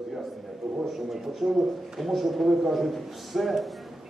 роз'яснення того, що ми почули. Тому що коли кажуть все,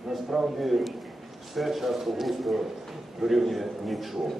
насправді все часто густо дорівнює нічого.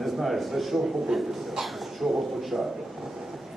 Не знаєш, за що вхопитися, з чого почати.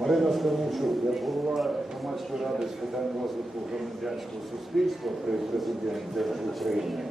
Марина Станичук, як голова громадської ради з питань розвитку громадянського суспільства при президенті України,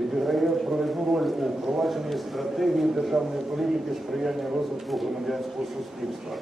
відіграє провідну роль у впровадженні стратегії державної політики сприяння розвитку громадянського суспільства.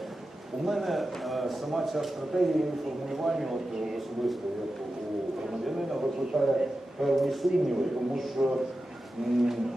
У мене е, сама ця стратегія і формулювання, от е, особисто як у громадянина, викликає певні сумніви, тому що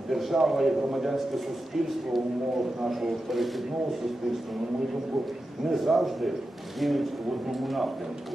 держава і громадянське суспільство в умовах нашого перехідного суспільства, на мою думку, не завжди діють в одному напрямку.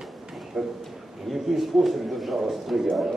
Так, в який спосіб держава сприяє,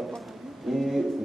і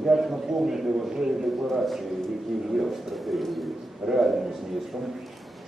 як наповнити важливі декларації, які є в стратегії реальним змістом,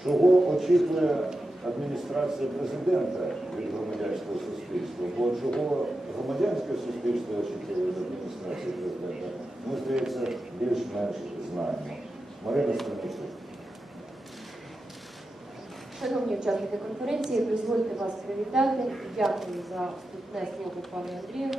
чого очікує адміністрація президента від громадянського суспільства, бо чого громадянське суспільство очікує від адміністрації президента, ми, здається, більш-менш знаємо. Марина Станичук. Шановні учасники конференції, дозвольте вас привітати. Дякую за вступне слово пане Андрію.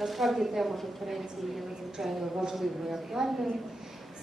Насправді тема конференції є надзвичайно важливою і актуальною.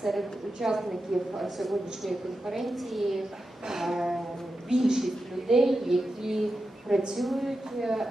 Серед учасників сьогоднішньої конференції е, більшість людей, які працюють е,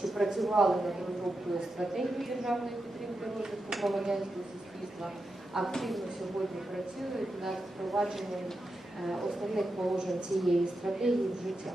чи працювали над розробкою стратегії державної підтримки розвитку громадянського суспільства, активно сьогодні працюють над впровадженням е, основних положень цієї стратегії в життя.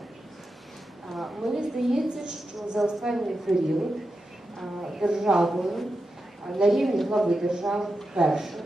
Мені здається, що за останній період державою на рівні глави держави вперше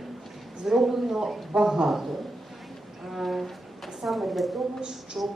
зроблено багато саме для того, щоб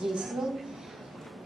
дійсно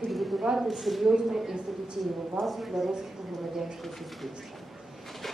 підготувати серйозну інституційну базу для розвитку громадянського суспільства.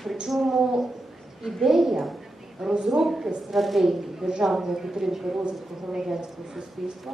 Причому ідея розробки стратегії державної підтримки розвитку громадянського суспільства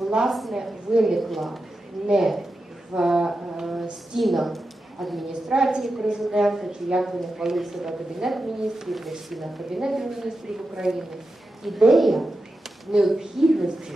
власне виникла не в е, стінах адміністрації президента, чи як не хвалив себе Кабінет міністрів, не в стінах Кабінету міністрів України. Ідея необхідності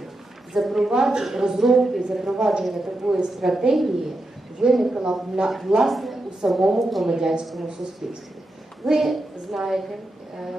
розробки запровадження такої стратегії виникла власне у самому громадянському суспільстві. Ви знаєте, е,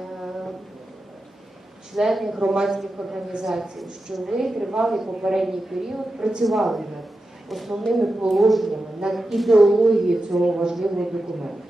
члени громадських організацій, що ви тривалий попередній період працювали над основними положеннями, над ідеологією цього важливого документу.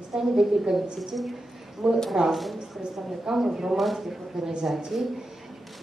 Останні декілька місяців ми разом з представниками громадських організацій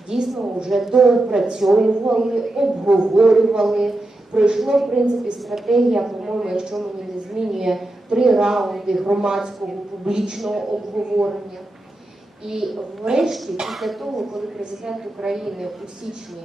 дійсно вже доопрацьовували, обговорювали. Пройшло, в принципі, стратегія, по-моєму, якщо мені не змінює, три раунди громадського публічного обговорення. І врешті, після того, коли президент України у січні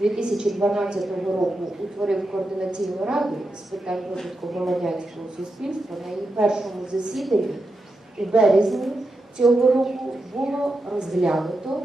2012 року утворив координаційну раду з питань розвитку громадянського суспільства, на її першому засіданні у березні цього року було розглянуто,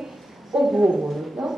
обговорено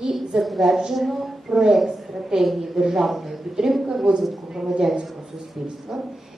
і затверджено проект стратегії державної підтримки розвитку громадянського суспільства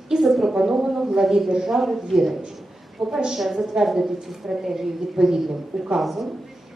і запропоновано главі держави дві речі. По-перше, затвердити цю стратегію відповідним указом.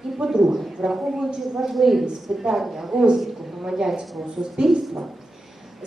І по-друге, враховуючи важливість питання розвитку громадянського суспільства,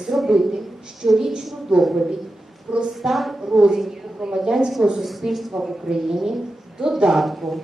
зробити щорічну доповідь про стан розвитку громадянського суспільства в Україні додатком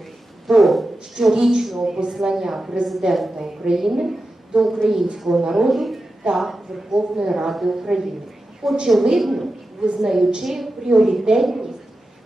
до щорічного послання президента України до українського народу та Верховної Ради України, очевидно визнаючи пріоритетність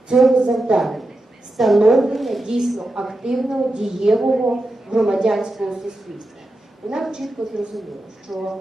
цього завдання становлення дійсно активного дієвого громадянського суспільства. Нам чітко зрозуміло, що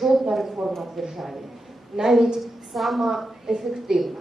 жодна реформа в державі, навіть сама ефективна,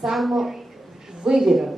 сама вивірена,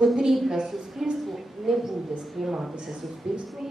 потрібна суспільству, не буде сприйматися суспільством,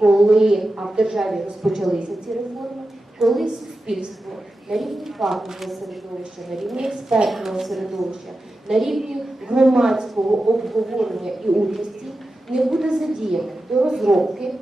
коли а в державі розпочалися ці реформи, коли суспільство на рівні фахового середовища, на рівні експертного середовища, на рівні громадського обговорення і участі не буде задіяно до розробки,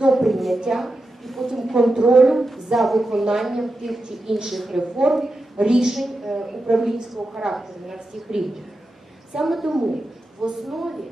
до прийняття і потім контролю за виконанням тих чи інших реформ, рішень е, управлінського характеру на всіх рівнях. Саме тому в основі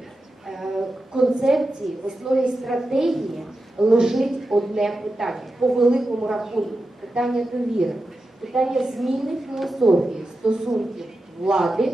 е, концепції, в основі стратегії лежить одне питання по великому рахунку питання довіри. питання зміни філософії стосунків влади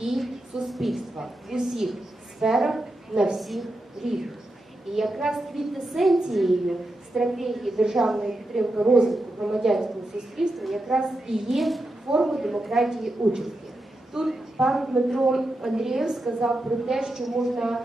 і суспільства в усіх сферах на всіх рівнях. І якраз квінтесенцією стратегії державної підтримки розвитку громадянського суспільства якраз і є форма демократії участі. Тут пан Дмитро Андрієв сказав про те, що можна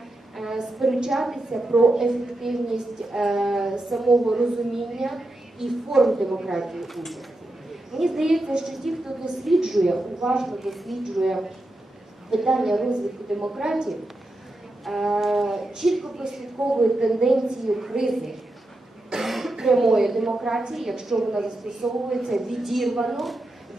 е, сперечатися про ефективність е, самого розуміння і форм демократії участі. Мені здається, що ті, хто досліджує, уважно досліджує питання розвитку демократії, е, чітко прослідковує тенденцію кризи прямої демократії, якщо вона застосовується відірвано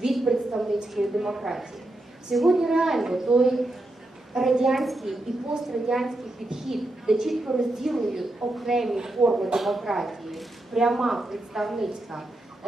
від представницької демократії. Сьогодні реально той радянський і пострадянський підхід, де чітко розділені окремі форми демократії, пряма представницька,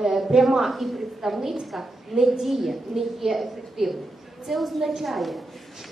е, пряма і представницька не діє, не є ефективним. Це означає,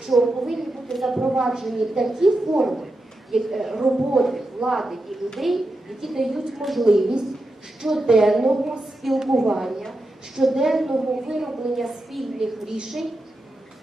що повинні бути запроваджені такі форми як, е, роботи влади і людей, які дають можливість щоденного спілкування, щоденного вироблення спільних рішень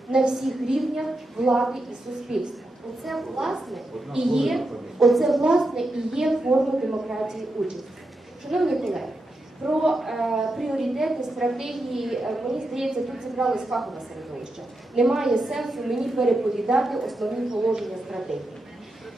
на всіх рівнях влади і суспільства. Оце власне і є, оце власне і є форма демократії участі. Шановні колеги, про е, пріоритети стратегії, е, мені здається, тут зібралось фахове середовище. Немає сенсу мені переповідати основні положення стратегії.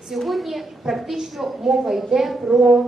Сьогодні практично мова йде про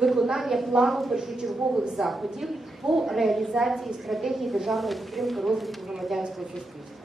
виконання плану першочергових заходів по реалізації стратегії державної підтримки розвитку громадянського суспільства.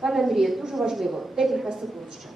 Пане Андрію, дуже важливо, декілька секунд ще.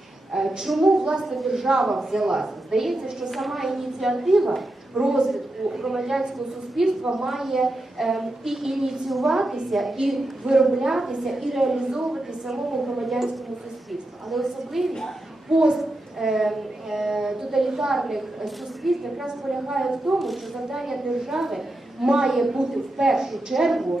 Е, Чому власне держава взялася? Здається, що сама ініціатива розвитку громадянського суспільства має ем, і ініціюватися, і вироблятися, і реалізовувати самому громадянському суспільству. Але особливість пост е, е, тоталітарних суспільств якраз полягає в тому, що завдання держави має бути в першу чергу,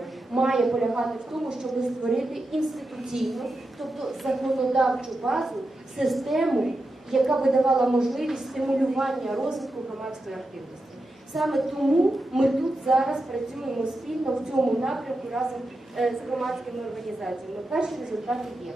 має полягати в тому, щоб створити інституційну, тобто законодавчу базу, систему, яка би давала можливість стимулювання розвитку громадської активності. Саме тому ми тут зараз працюємо спільно в цьому напрямку разом е, з громадськими організаціями. Перші результати є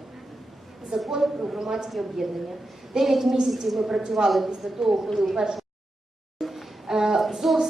закон про громадське об'єднання. Дев'ять місяців ми працювали після того, коли у першому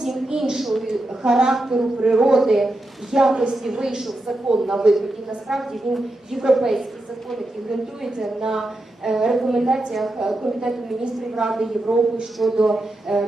зовсім іншої характеру природи якості вийшов закон на виході. Насправді він європейський закон, який ґрунтується на е, рекомендаціях е, Комітету міністрів Ради Європи щодо е,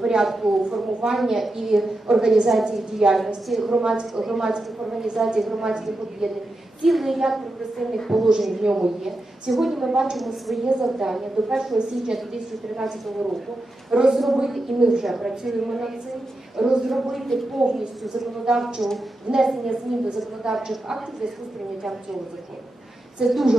порядку формування і організації діяльності громадських, громадських організацій, громадських об'єднань. Цілий ряд прогресивних положень в ньому є. Сьогодні ми бачимо своє завдання до 1 січня 2013 року розробити, і ми вже працюємо над цим, розробити повністю законодавчу внесення змін до законодавчих актів зв'язку з прийняттям цього закону. Це дуже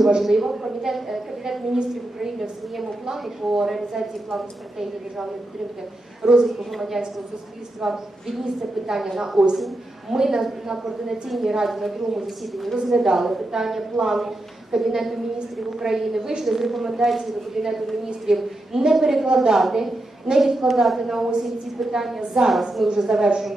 важливо. Комітет, е, Кабінет міністрів України в своєму плані по реалізації плану стратегії державної підтримки розвитку громадянського суспільства відніс це питання на осінь. Ми на, на координаційній раді на другому засіданні розглядали питання плану Кабінету міністрів України. Вийшли з рекомендації до Кабінету міністрів не перекладати, не відкладати на осінь ці питання. Зараз ми вже завершуємо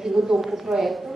підготовку проекту.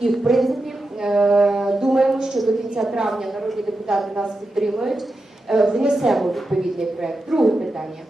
І в принципі е, думаємо, що до кінця травня народні депутати нас підтримують. Е, Внесемо відповідний проект. Друге питання.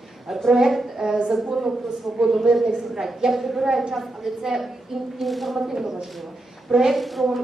Проект е, закону про свободу мирних зібрань. Я прибираю час, але це інформативно важливо. Проект про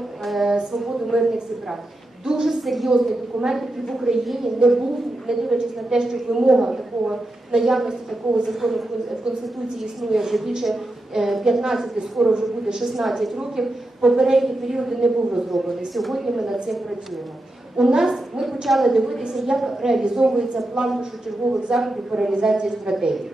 свободу мирних зібрань. Дуже серйозний документ, який в Україні не був, не дивлячись на те, що вимога такого наявності такого закону в Конституції існує вже більше е, 15, скоро вже буде 16 років. Попередні періоди не був розроблений. Сьогодні ми над цим працюємо. У нас ми почали дивитися, як реалізовується план першочергових заходів по реалізації стратегії.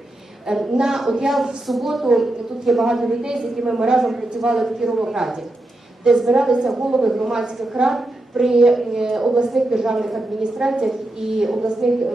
Е, На от я в суботу тут є багато людей, з якими ми разом працювали в Кіровограді, де збиралися голови громадських рад при е, обласних державних адміністраціях і обласних ем,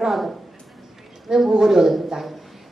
радах. Ми обговорювали питання.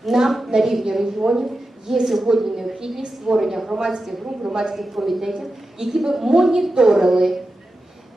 Нам на рівні регіонів є сьогодні необхідність створення громадських груп, громадських комітетів, які би моніторили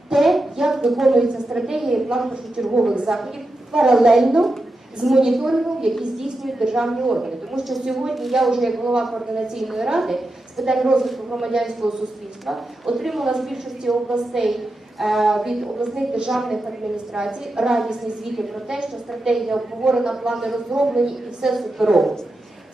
те, як виконується стратегія і план першочергових заходів паралельно з моніторингом, який здійснюють державні органи. Тому що сьогодні я вже як голова координаційної ради питань розвитку громадянського суспільства, отримала з більшості областей е, від обласних державних адміністрацій радісні звіти про те, що стратегія обговорена, плани розроблені і все суперово.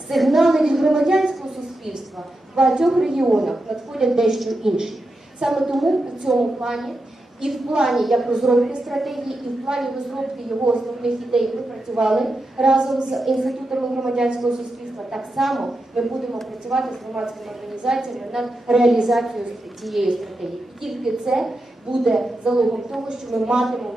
Сигнали від громадянського суспільства в багатьох регіонах надходять дещо інші. Саме тому у цьому плані і в плані як розробки стратегії, і в плані розробки його основних ідей ми працювали разом з інститутами громадянського суспільства. Так само ми будемо працювати з громадськими організаціями над реалізацією цієї стратегії. І Тільки це буде залогом того, що ми матимемо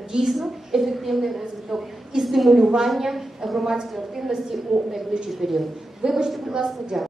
дійсно ефективний розвиток і стимулювання громадської активності у найближчий період. Вибачте, будь ласка, дякую.